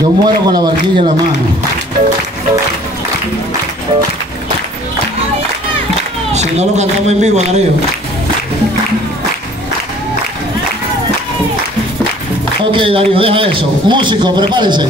Yo muero con la barquilla en la mano. Si no lo cantamos en vivo, Darío. Ok, Darío, deja eso. Músico, prepárense.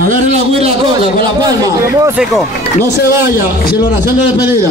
Agarren la guira cola con la palma. Músico. No se vaya, sin la oración de despedida.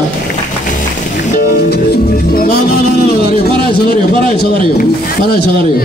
No, no, no, no, Darío, para eso, Darío, para eso, Darío. Para eso, Darío.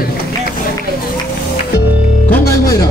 Conga y güera.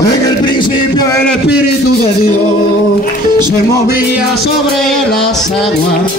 En el principio el Espíritu de Dios se movía sobre las aguas.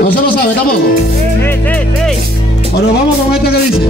¿No se lo sabe tampoco? Bueno, vamos con este que dice.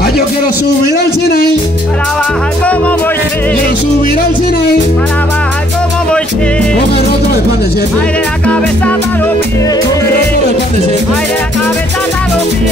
Ah, yo quiero subir al Sinaí. Para bajar como Quiero Moisés. subir al Sinaí. Para bajar como Moisés. Con el rostro resplandeciente. Ay, de la cabeza hasta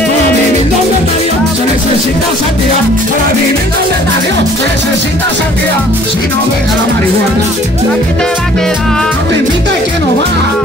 Para vivir donde se necesita santidad. Para se necesita santidad. Si no deja la marihuana, no te invita que que no va.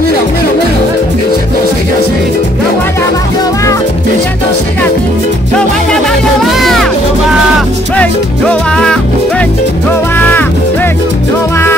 Mira, mira, mira, llamar a Jehová. Jehová, ven, Jehová, ven, Jehová,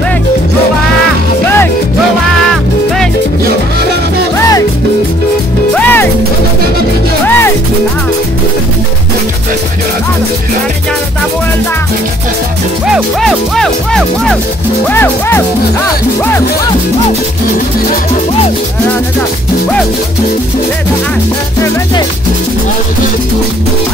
ven, Jehová, ven, Jehová, ven, Jehová, ven, ven, ven. Ah. Ah, está muerta.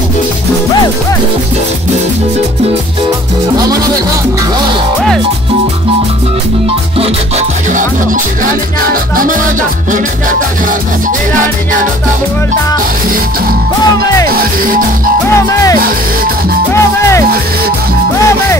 Ah. La niña no está muerta. La niña no está muerta. ¡Come! ¡Come! ¡Come! ¡Come!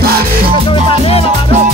Yo estoy para arriba, varón.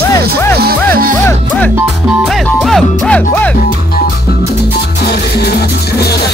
¡Wey, wey, wey, wey,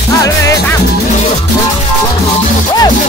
¡Arriba! ¡Hey,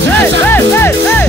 ¡Hey, hey, hey, hey!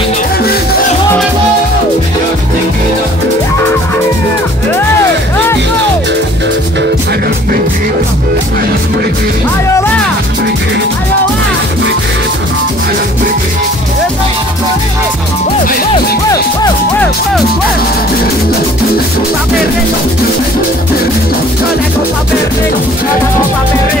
Copa perreo, copa.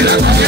Hey!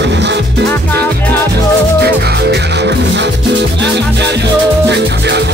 Acabia la borracho. Acabia yo. Acabia la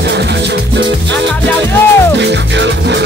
borracho.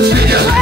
Wow.